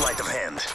sleight of hand.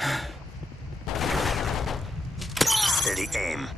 steady aim.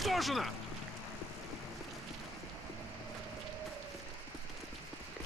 Цель уничтожена!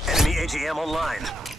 Enemy AGM online.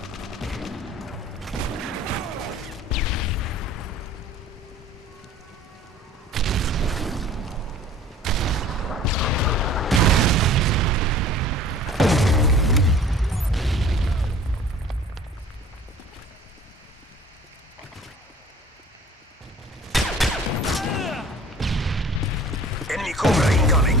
Enemy Cobra incoming.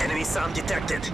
Enemy SAM detected.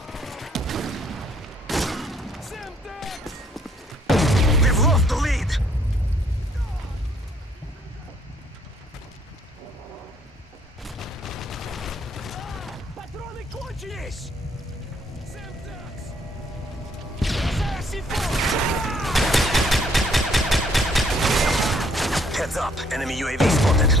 Heads up, enemy UAV spotted.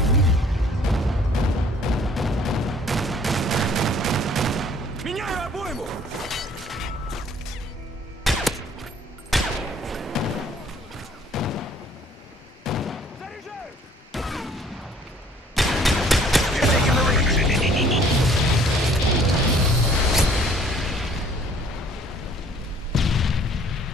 Меняю обойму!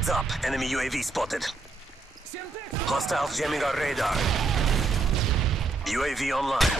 Heads up, enemy UAV spotted. Hostiles jamming our radar. UAV online.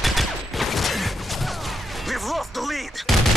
We've lost the lead!